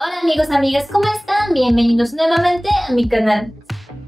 Hola amigos, amigas, ¿cómo están? Bienvenidos nuevamente a mi canal.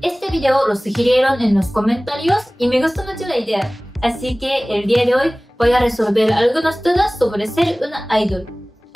Este video lo sugirieron en los comentarios y me gustó mucho la idea. Así que el día de hoy voy a resolver algunas dudas sobre ser una idol.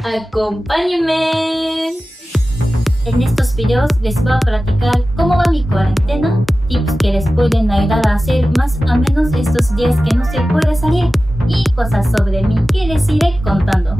¡Acompáñenme! En estos videos les voy a platicar cómo va mi cuarentena, tips que les pueden ayudar a hacer más o menos estos días que no se puede salir y cosas sobre mí que les iré contando.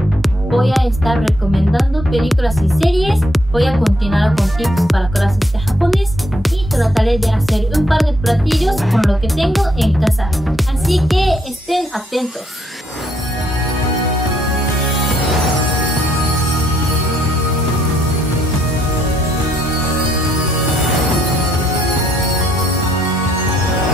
Voy a estar recomendando películas y series, voy a continuar con tips para clases de japonés y trataré de hacer un par de platillos con lo que tengo en casa. Así que estén atentos.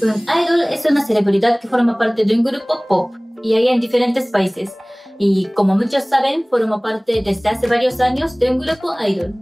Un idol es una celebridad que forma parte de un grupo pop y hay en diferentes países. Y como muchos saben, forma parte desde hace varios años de un grupo idol.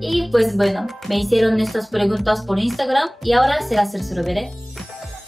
Y pues bueno, me hicieron estas preguntas por Instagram y ahora se las resolveré.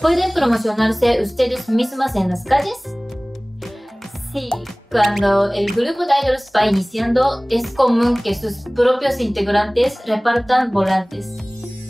¿Pueden promocionarse ustedes mismas en las calles? Sí, cuando el grupo de idols va iniciando, es común que sus propios integrantes repartan volantes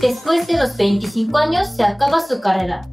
Después de los 25 años se acaba su carrera.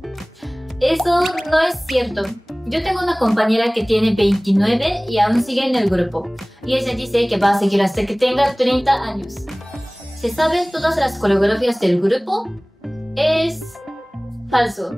Eso no es cierto. Yo tengo una compañera que tiene 29 y aún sigue en el grupo. Y ella dice que va a seguir hasta que tenga 30 años. ¿Se saben todas las coreografías del grupo? Es falso.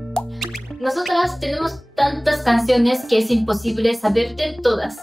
Nosotras tenemos tantas canciones que es imposible saberte todas.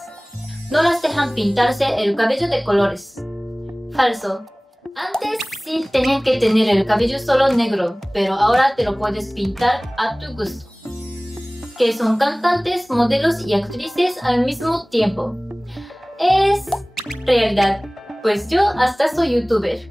No las dejan pintarse el cabello de colores. Falso. Antes sí tenían que tener el cabello solo negro, pero ahora te lo puedes pintar a tu gusto. Que son cantantes, modelos y actrices al mismo tiempo. Es realidad, pues yo hasta soy youtuber.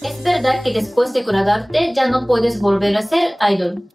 Es verdad que después de graduarte ya no puedes volver a ser idol.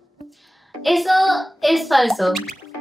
Eso es falso.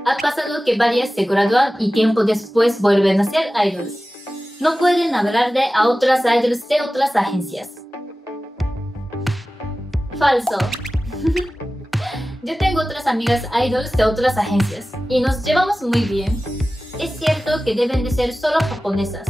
Ha pasado que varias se gradúan y tiempo después vuelven a ser idols no pueden hablarle a otras idols de otras agencias. Falso. Yo tengo otras amigas idols de otras agencias y nos llevamos muy bien. Es cierto que deben de ser solo japonesas.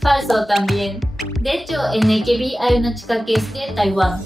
Falso también. De hecho, en AKB hay una chica que es de Taiwán,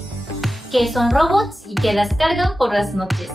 que son robots y que las cargan por las noches.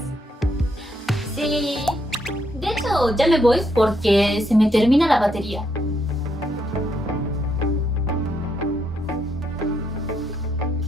Sí. De hecho, ya me voy porque se me termina la batería.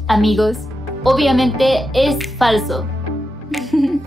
Amigos, obviamente es falso.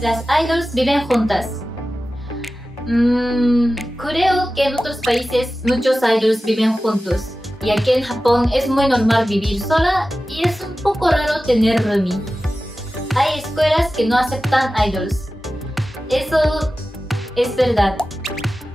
Las idols viven juntas. Mm, creo que en otros países muchos idols viven juntos. Y aquí en Japón es muy normal vivir sola y es un poco raro tener roomie. Hay escuelas que no aceptan idols. Eso es verdad.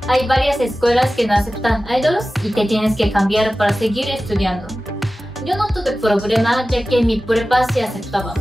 Hay varias escuelas que no aceptan idols y que tienes que cambiar para seguir estudiando. Yo no tuve problema ya que mi prueba se aceptaba.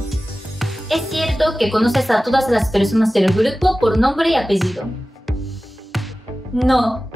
Es cierto que conoces a todas las personas del grupo por nombre y apellido. No.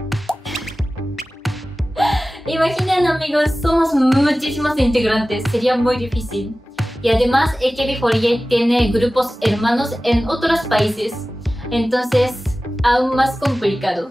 Imaginen amigos, somos muchísimos integrantes, sería muy difícil. Y además AKB48 tiene grupos hermanos en otros países, entonces aún más complicado.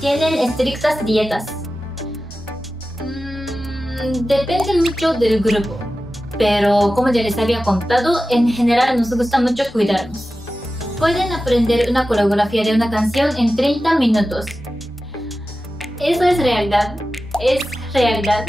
Tienen estrictas dietas, depende mucho del grupo, pero como ya les había contado, en general nos gusta mucho cuidarnos. Pueden aprender una coreografía de una canción en 30 minutos. Eso es realidad, es realidad.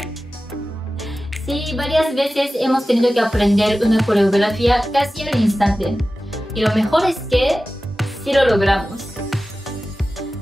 Sí, varias veces hemos tenido que aprender una coreografía casi al instante. Y lo mejor es que sí lo logramos.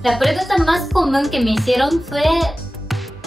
La pregunta más común que me hicieron fue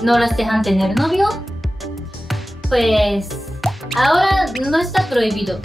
¿No las dejan tener novio? Pues ahora no está prohibido,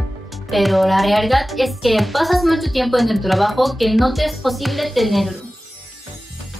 pero la realidad es que pasas mucho tiempo en el trabajo que no te es posible tenerlo.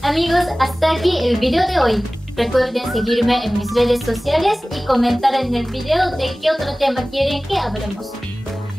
Amigos, hasta aquí el video de hoy. Recuerden seguirme en mis redes sociales y comentar en el video de qué otro tema quieren que hablemos.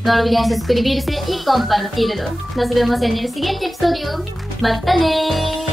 No olviden suscribirse y compartirlo. Nos vemos en el siguiente episodio. ¡Matane!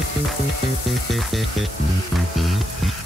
フフフフフフフ。